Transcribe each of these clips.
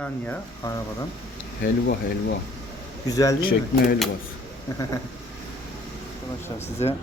ya arabadan. Helva helva. Güzel değil mi? Çekme helvası. Arkadaşlar size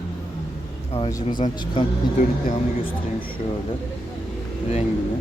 ağacımızdan çıkan hidrolik yağını göstereyim şöyle. Rengini.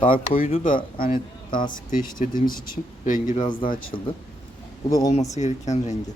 Daha koydu da hani daha sık değiştirdiğimiz için rengi biraz daha açıldı. Bu da olması gereken rengi.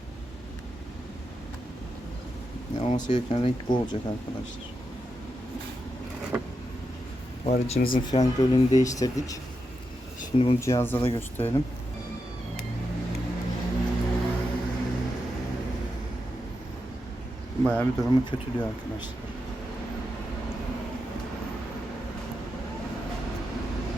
Yani olması gereken renk bu olacak arkadaşlar. Bu aracımızın fren hidroliğini değiştirdik. Şimdi bunu cihazda da gösterelim. Bayağı bir durumu kötülüyor arkadaşlar.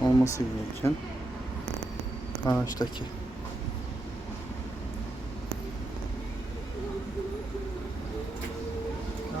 Olması gereken ağaçtaki.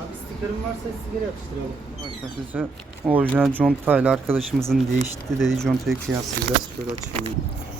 Abi stikerim varsa stiker yapıştıralım. Arkadaşlar orijinal contayla arkadaşımızın değişti dediği contayı kıyaslayacağız. Şöyle açayım.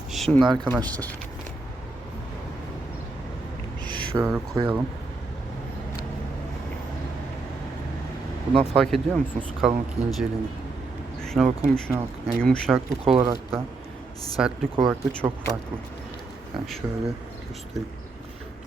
Şimdi arkadaşlar şöyle koyalım. Bundan fark ediyor musunuz kalınlık inceliğini? Şuna bakın şuna bakın. Yani yumuşaklık olarak da sertlik olarak da çok farklı. Yani şöyle göstereyim.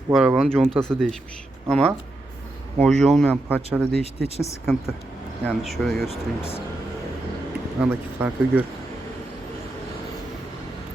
Bu arabanın contası değişmiş. Ama orijinal olmayan parçalar değiştiği için sıkıntı. Yani şöyle göstereyim size. Aradaki farkı gör.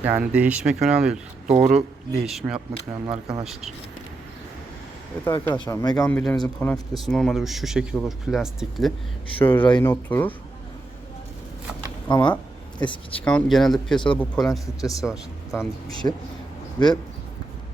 Yani değişmek önemli değil. Doğru değişim yapmak önemli arkadaşlar. Evet arkadaşlar Megan birlerimizin polen filtresi normalde şu şekil olur plastikli. Şöyle rayına oturur. Ama eski çıkan genelde piyasada bu polen filtresi var. Dandik bir şey. Ve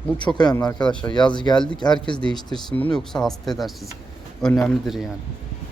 bu çok önemli arkadaşlar. Yaz geldik herkes değiştirsin bunu yoksa hasta eder sizi. Önemlidir yani.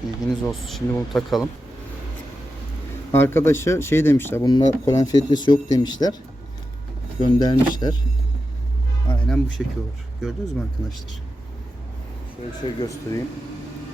Bilginiz olsun. Şimdi bunu takalım. Arkadaşı şey demişler. Bununla polen filtresi yok demişler. Göndermişler. Aynen bu şekil olur. Gördünüz mü arkadaşlar? Şöyle şey göstereyim.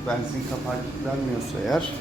Benzin kapağı kilitlenmiyorsa eğer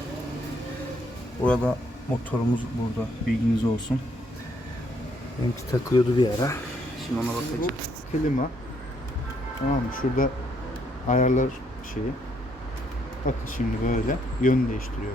Burada motorumuz burada. Bilginiz olsun. Benimki takılıyordu bir ara. Şimdi ona bakacağım. Bu klima. Tamam mı? Şurada ayarlar şeyi. Bakın şimdi böyle yön değiştiriyor.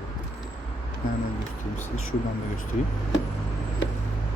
Nereden göstereyim size? Şuradan da göstereyim.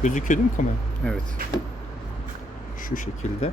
Gözüküyor değil mi kamera? Evet. Şu şekilde.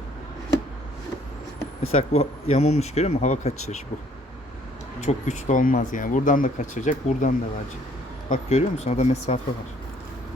Mesela bu yamulmuş görüyor musun? Hava kaçırır bu. Çok güçlü olmaz yani. Buradan da kaçıracak, buradan da verecek. Bak görüyor musun? Orada mesafe var.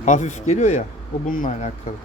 Hafif geliyor ya. O bununla alakalı.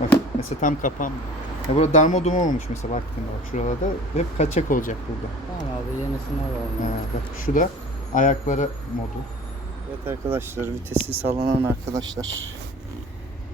Bak mesela tam kapanmıyor. Ya burada darma duman olmuş mesela baktığında bak şuralarda hep kaçak olacak burada. Tamam abi yenisini alalım. Ha, bak şu da ayakları modu. Evet arkadaşlar vitesi sallanan arkadaşlar.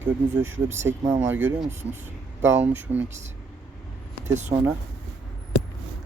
Gördüğünüz üzere şurada bir sekmen var görüyor musunuz? Dağılmış bunun ikisi. Vites sonra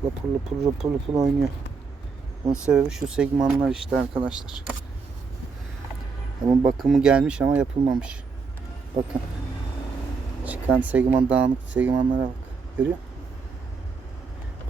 lapur lapur lapur lapur oynuyor. Bunun sebebi şu segmanlar işte arkadaşlar. Bunun bakımı gelmiş ama yapılmamış. Bakın. Çıkan segman dağınık segmanlara bak. Görüyor musun?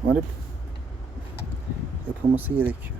Bunlar hep yapılması gerekiyor.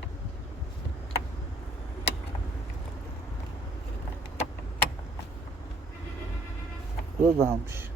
Bu da dağılmış.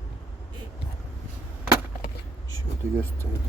Şöyle gösterelim.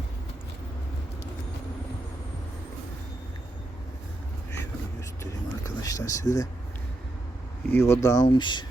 Şöyle göstereyim arkadaşlar size. Yuva dağılmış.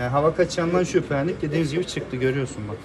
Yani hava kaçağından şüphelendik. Dediğimiz gibi çıktı görüyorsun bak.